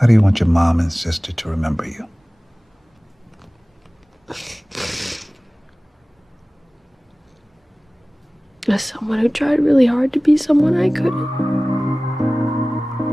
How do you want your mom and sister to remember you? As someone who tried really hard to be someone I couldn't.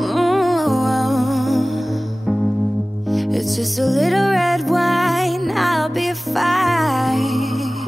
Ooh, it's just a little red wine, I'll be fine.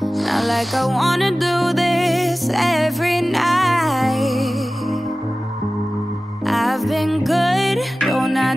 Not like I wanna do this every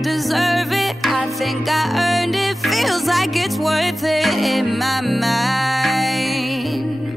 deserve it? I think I earned it, feels like it's worth it in my mind.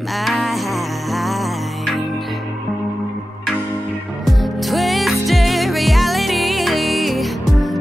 Mind. Twisted reality,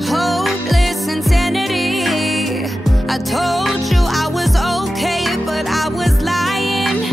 hopeless insanity. I told you I was okay, but I was lying.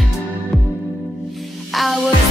I was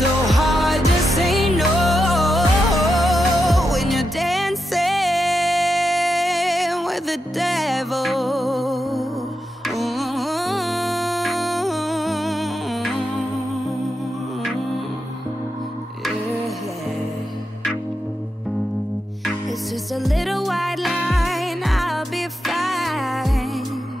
It's just a little white line, I'll be fine.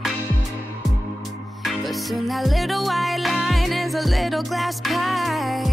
But soon that little white line is a little glass pie.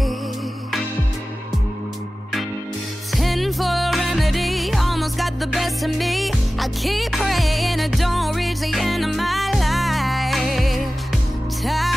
Ten for a remedy, almost got the best of me. I keep praying it don't reach the end of my life. Time.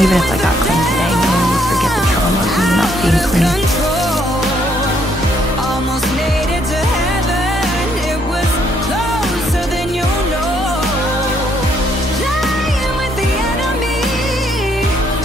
Even if I got clean today, one would forget the trauma of me not being clean. Almost made it to heaven. It was closer than you know. Playing with the enemy,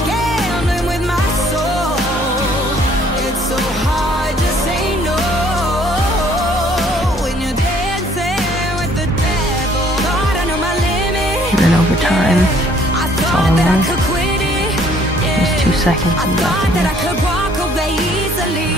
gambling with my soul. It's so hard to say no when you're dancing with the devil. Thought I knew my limit. And over time, I all thought that I seconds I thought that I could walk away easily,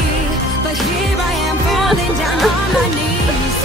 but here I am falling down on my knees,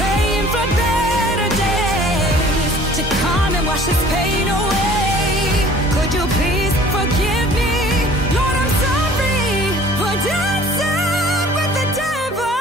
praying for better days to come and wash this pain away. Could you please forgive me, Lord? I'm sorry for dancing with the devil.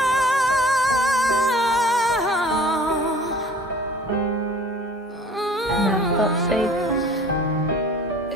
And I felt safe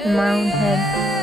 in my own head.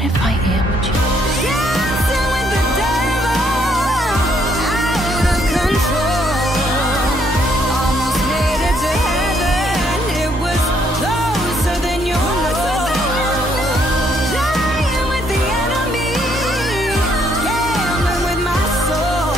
What if I am what you Dancing with the devil, out of control. Almost made it to heaven. It was closer than you know. Playing with the enemy, gambling with my soul.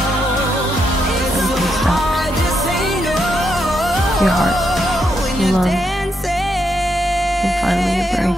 It's so hard to say no. Your heart, your love, and finally your brain.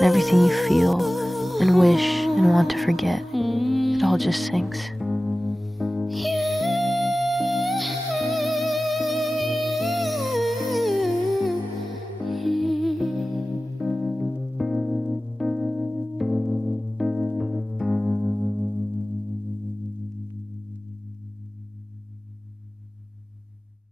And everything you feel and wish and want to forget, it all just sinks.